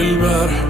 البارح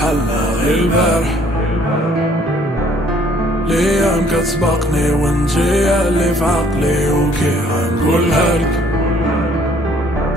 حلا غي البارح ليام كتسبقني وانتي اللي في عقلي وكي غنقولها لك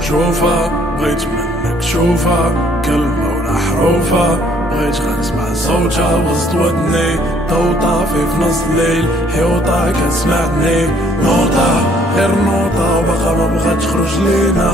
شوفها بغيت منك شوفها كلمة ولا حروفها بغيت غنسمع صوتها وسط ودني. طافي في نص الليل. حيوطة كتسمعني نوطة غير نوطة. وباقا ما بغات تخرج لينا.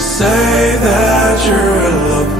say that you're in love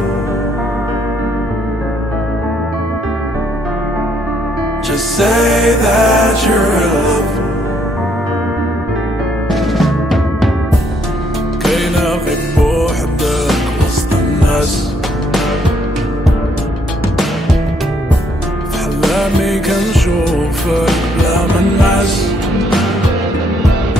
Just say that you're in love كاينة غير بوحدك وسط الناس في حلامي كنشوفك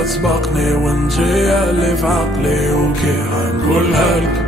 ليام كتسبقني وانتي اللي في عقلي وكي غنقولها لك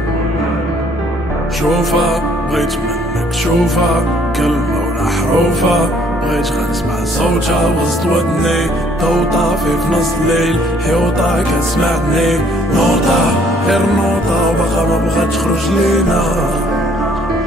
شوفها بغيت منك شوفها كلمة ولا حروفها بغيت غنسمع صوتها وسط ودني ضو طافي في نص الليل حيوطة كتسمعني نوطة غير نوطة وباقا ما بغات تخرج لينا.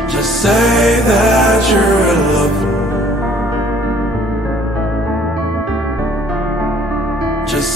Just say that you're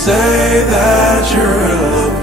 say that you're in love.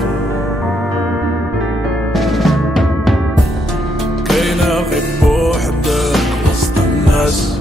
كاينة غير بوحدك وسط الناس.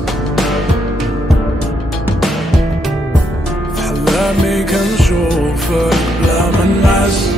في كنشوفك بلا من نعس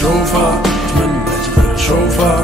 شوفها تمنيت غير شوفها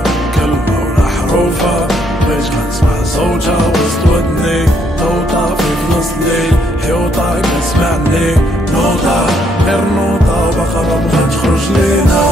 الليل حيوطة كتسمعني نوطة غير نوطة وباقا ما تخرج لينا.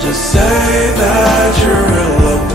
Just say that you're in love.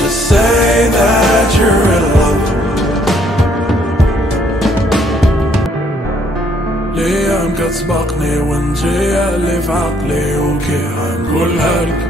Just say that you're in love. ليام كتسبقني وانتي اللي في عقلي وكي غنقولها لك.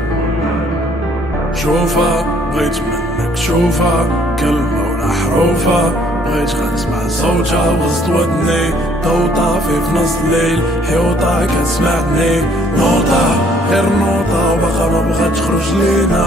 شوفها. بغيت منك شوفها كلمة ولا حروفها بغيت غنسمع صوتها وسط ودني. ضو في نص الليل حيوطة كتسمعني نوطة غير نوطة وباقا ما بغات تخرج لينا.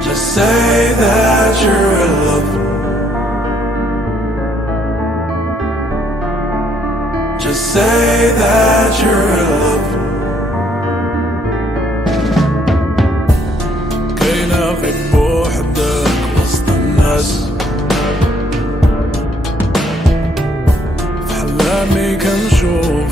Just say that you're in love Just say that you're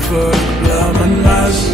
كنشوفك بلا نعس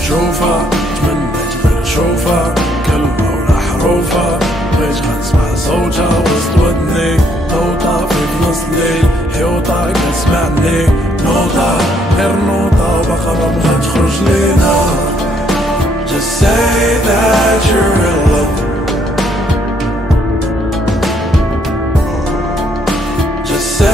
شوفها تمنيت غير شوفها كلمة ولا حروفها بغيت غنسمع صوتها وسط ودني طافي في نص الليل حيوطة كتسمعني نوطة غير نوطة وباقا ما بغات تخرج لينا Just say